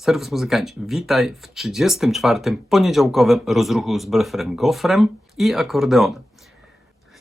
Serwus Muzykanci, witaj w 34. poniedziałkowym rozruchu z Brefrem Gofrem i akordeonem.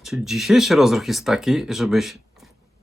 Czyli dzisiejszy rozruch jest taki, żebyś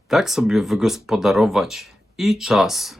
tak sobie wygospodarować i czas,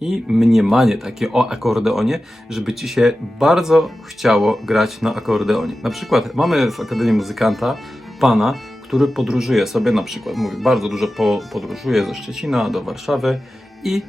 i mniemanie takie o akordeonie, żeby ci się bardzo chciało grać na akordeonie. Na przykład mamy w Akademii Muzykanta pana, który podróżuje sobie, na przykład mówi, bardzo dużo po, podróżuje ze Szczecina do Warszawy i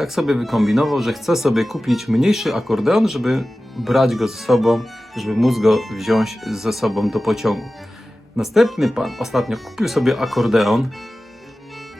tak sobie wykombinował, że chce sobie kupić mniejszy akordeon, żeby brać go ze sobą, żeby móc go wziąć ze sobą do pociągu. Następny pan ostatnio kupił sobie akordeon,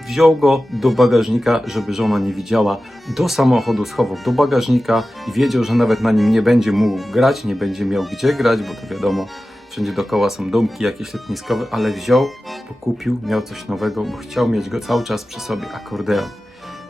wziął go do bagażnika, żeby żona nie widziała, do samochodu schował do bagażnika i wiedział, że nawet na nim nie będzie mógł grać, nie będzie miał gdzie grać, bo to wiadomo, wszędzie dookoła są domki jakieś letniskowe, ale wziął, bo kupił, miał coś nowego, bo chciał mieć go cały czas przy sobie, akordeon.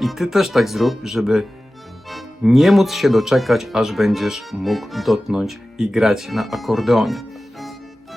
I ty też tak zrób, żeby nie móc się doczekać, aż będziesz mógł dotknąć i grać na akordeonie.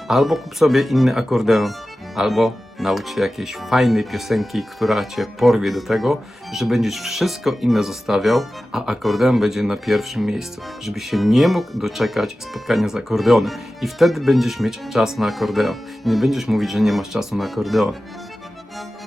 Albo kup sobie inny akordeon, albo naucz się jakiejś fajnej piosenki, która cię porwie do tego, że będziesz wszystko inne zostawiał, a akordeon będzie na pierwszym miejscu, żebyś się nie mógł doczekać spotkania z akordeonem. I wtedy będziesz mieć czas na akordeon. Nie będziesz mówić, że nie masz czasu na akordeon.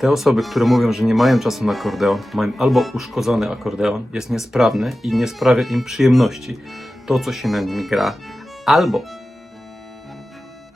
Te osoby, które mówią, że nie mają czasu na akordeon, mają albo uszkodzony akordeon, jest niesprawny i nie sprawia im przyjemności. To, co się na nim gra, albo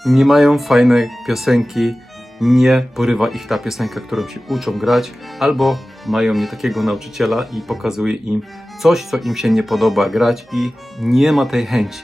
nie mają fajnej piosenki, nie porywa ich ta piosenka, którą się uczą grać, albo mają nie takiego nauczyciela i pokazuje im coś, co im się nie podoba grać i nie ma tej chęci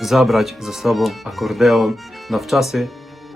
zabrać ze sobą akordeon na wczasy,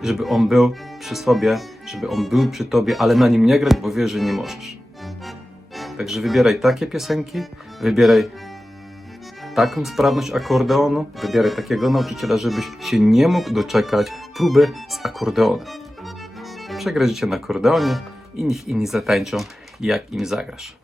żeby on był przy sobie, żeby on był przy tobie, ale na nim nie grać, bo wiesz, że nie możesz. Także wybieraj takie piosenki, wybieraj taką sprawność akordeonu, wybieraj takiego nauczyciela, żebyś się nie mógł doczekać próby z akordeonem. Przegrać cię na akordeonie i niech inni zatańczą, jak im zagrasz.